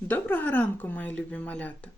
Доброго ранку, мої любі малята!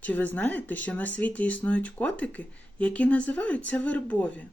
Чи ви знаєте, що на світі існують котики, які називаються вербові?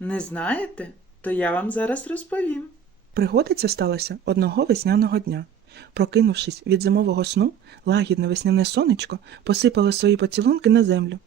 Не знаєте? То я вам зараз розповім. Пригода ця сталася одного весняного дня. Прокинувшись від зимового сну, лагідне весняне сонечко посипало свої поцілунки на землю.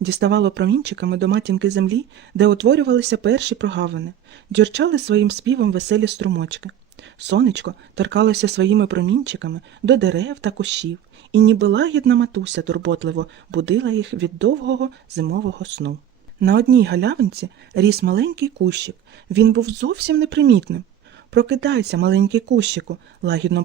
Діставало промінчиками до матінки землі, де утворювалися перші прогавини, дюрчали своїм співом веселі струмочки. Сонечко торкалося своїми промінчиками до дерев та кущів, і ніби лагідна матуся турботливо будила їх від довгого зимового сну. На одній галявинці ріс маленький кущик. Він був зовсім непримітним. Прокидайся, маленький кущику, лагідно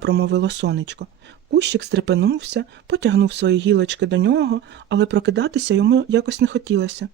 промовило сонечко. Кущик стрепенувся, потягнув свої гілочки до нього, але прокидатися йому якось не хотілося.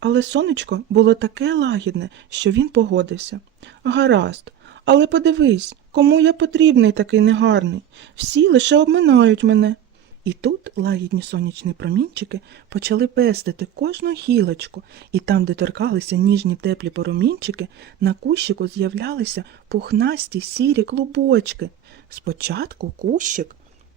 Але сонечко було таке лагідне, що він погодився. Гаразд, але подивись, кому я потрібний такий негарний. Всі лише обминають мене. І тут лагідні сонячні промінчики почали пестити кожну гілочку, і там, де торкалися ніжні теплі промінчики, на кущику з'являлися пухнасті сірі клубочки. Спочатку кущик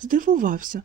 здивувався,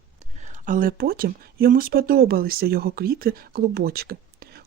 але потім йому сподобалися його квіти клубочки.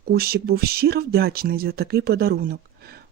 Кущик був щиро вдячний за такий подарунок.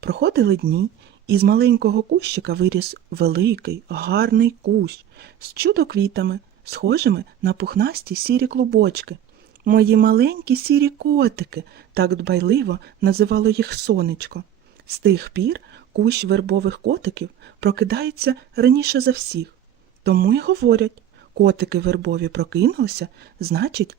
Проходили дні, і з маленького кущика виріс великий, гарний кущ з чудо-квітами, схожими на пухнасті сірі клубочки. Мої маленькі сірі котики, так дбайливо називало їх сонечко. З тих пір кущ вербових котиків прокидається раніше за всіх. Тому й говорять, котики вербові прокинулися, значить,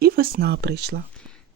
і весна прийшла.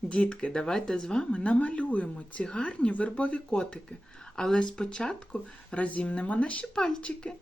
Дітки, давайте з вами намалюємо ці гарні вербові котики, але спочатку розімнемо наші пальчики.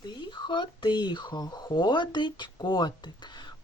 Тихо, тихо, ходить котик.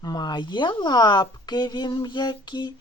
Має лапки він м'які,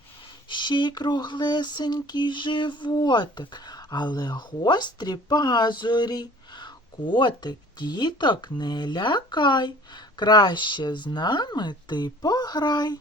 ще й круглесенький животик, але гострі пазурі. Котик, діток, не лякай, краще з нами ти пограй.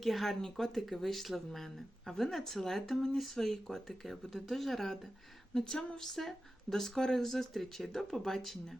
Такі гарні котики вийшли в мене. А ви надсилайте мені свої котики, я буду дуже рада. На цьому все. До скорих зустрічей, до побачення!